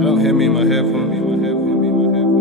I don't hear me in my headphones.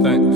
Thanks.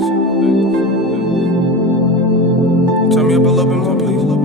Thanks. Thanks. Turn me up a little bit more, please.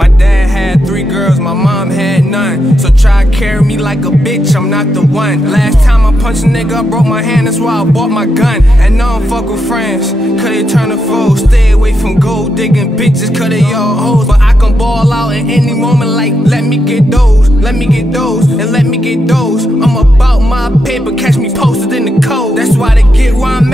My dad had three girls, my mom had none. So try to carry me like a bitch, I'm not the one. Last time I punched a nigga, I broke my hand, that's why I bought my gun. And now I'm fuck with friends, cause they turn to foes. Stay away from gold digging bitches, cause they all hoes. But I can ball out at any moment, like, let me get those, let me get those, and let me get those. I'm about my paper, catch me posted in the code. That's why they get where I'm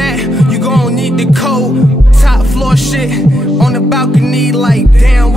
at, you gon' need the code. Top floor shit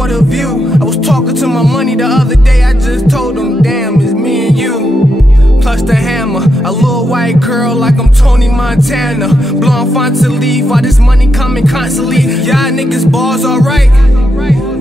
what view. I was talking to my money the other day, I just told them, damn, it's me and you. Plus the hammer, a little white girl like I'm Tony Montana. Blowing font to leave, while this money coming constantly. Y'all niggas bars alright.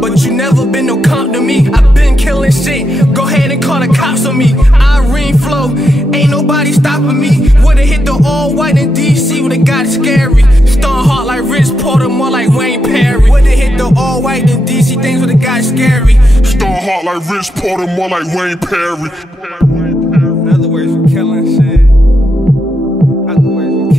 But you never been no comp to me. I been killing shit. Go ahead and call the cops on me. Irene flow, ain't nobody stopping me. Would've hit the all got scary. Stone heart like Rich Porter, more like Wayne Perry. In other words, we killing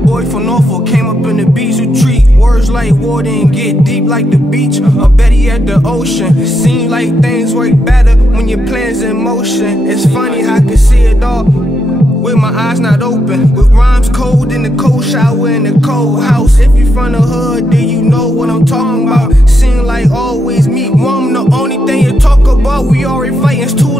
That boy from Norfolk came up in the beach retreat. Words like water and get deep like the beach. Or Betty at the ocean. Seem like things work better when your plans in motion. It's funny I can see it all. With my eyes not open, with rhymes cold in the cold shower in the cold house. If you from the hood, then you know what I'm talking about.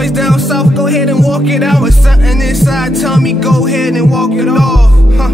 Boys down south, go ahead and walk it out. But something inside tell me go ahead and walk it off, huh?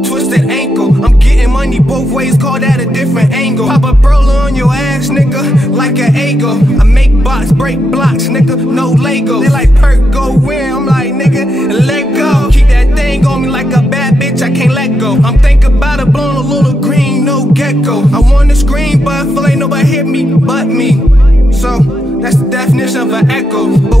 Twisted ankle, I'm getting money both ways, call that a different angle. Pop a burler on your ass, nigga, like an ego. I make box, break blocks, nigga, no Lego. They like perk, go win, I'm like, nigga, let go. Keep that thing on me like a bad bitch, I can't let go. I'm thinking about it, blowing a little green, no gecko. I want to scream, but I feel ain't nobody hit me but me. So, that's the definition of an echo. But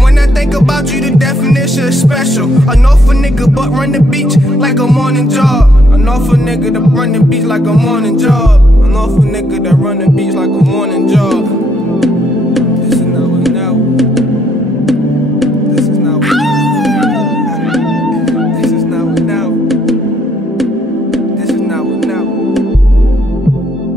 when I think about you, the definition is special. I know for nigga, but run the beach like a morning jog. I know for nigga that run the beach like a morning jog. I know for nigga that run the beach like a morning jog.